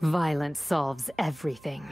Violence solves everything.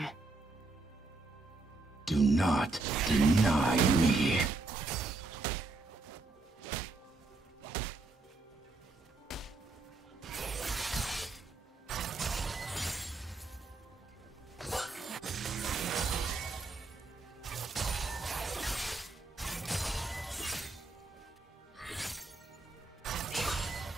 Do not deny me.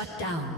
Shut down.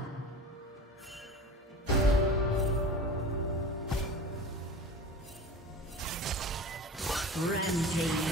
Rampage.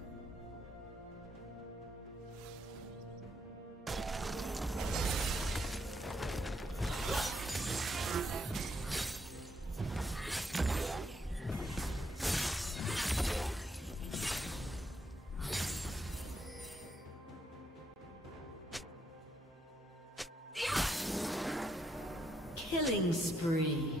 Killing spree.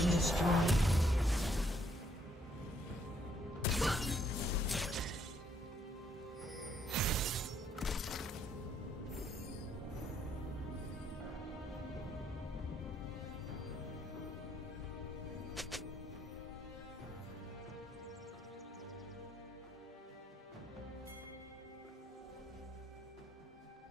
Been destroyed.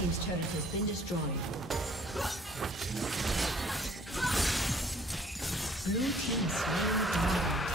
Team's turret has been destroyed. Blue team slain down.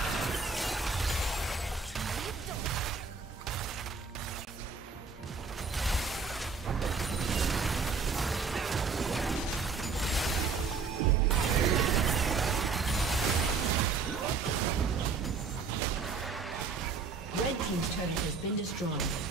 Red team's turret has been destroyed.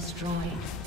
Destroyed.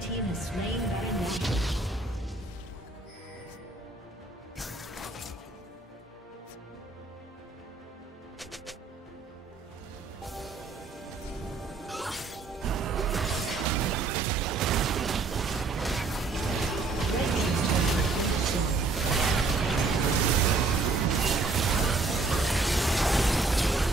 Team has slain Baron Nashor.